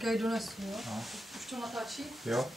Počkej, donesu, jo? No. Už to natáčí? Jo?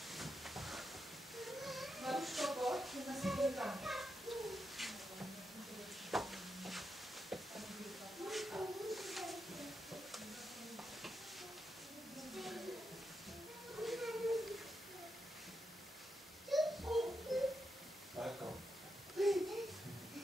Maruško, pojď.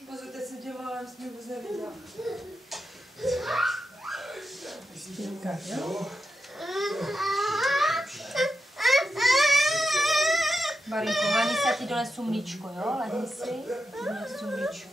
Pozor, teď jsem tě vůbec neviděla. Marinko, Hani se ti donesu mlíčko, jo? Lehni si, donesu mlíčko.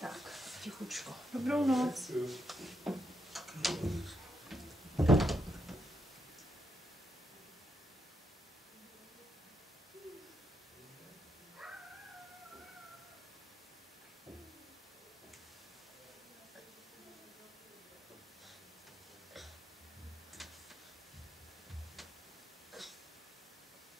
Tak, tichučko. Dobrou noc.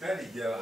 太理解了。